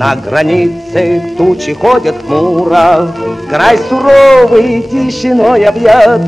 границы тучи ходят хмуро, Край суровый тишиной объят.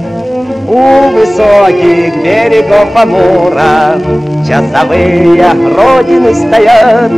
У высоких берегов Амура Часовые родины стоят.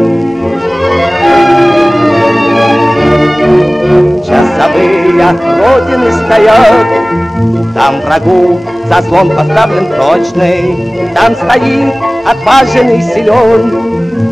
Часовые родины стоят. Там врагу заслон поставлен прочный, Там стоит отваженный силен,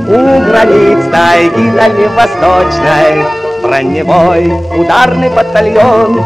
у границ тайги дальневосточной Броневой ударный батальон.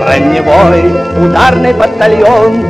Броневой ударный батальон.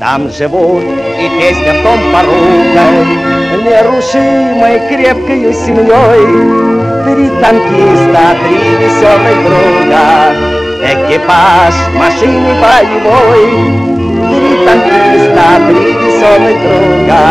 Там живут и песня в том порукой Нерушимой крепкой семьей танкиста, три веселых друга Экипаж машины боевой Три танкиста, три веселых друга,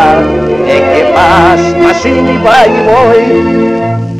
Экипаж машины боевой.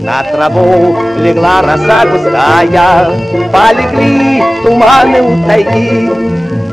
На траву легла роса густая, Полегли туманы у тайги.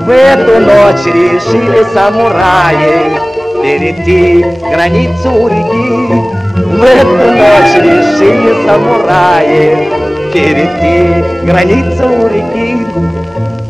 В эту ночь решили самураи Перейти границу реки. В эту ночь решили самураи. Перейти границу реки.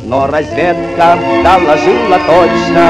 Но разведка доложила точно,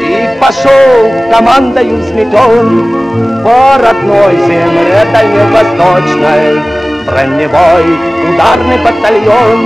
И пошел командою взметен По родной земле дальневосточной Броневой ударный батальон.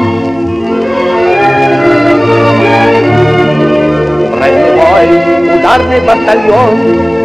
Броневой ударный батальон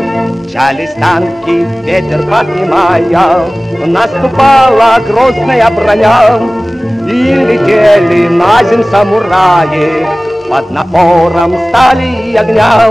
Мчались танки, ветер поднимая, Наступала грозная броня, и летели на земь самураи Под напором стали и огня.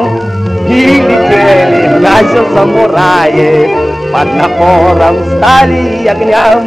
И летели на земь самураи Под напором стали и огня.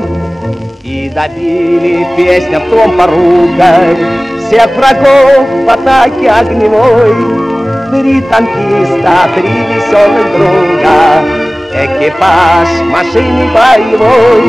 И добили песня в том поругой Всех врагов в атаке огневой Три танкиста, три веселых друга. Экипаж машины боевой.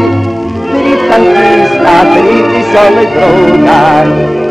Три танкиста, три веселых друга,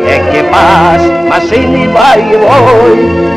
Экипаж машины боевой.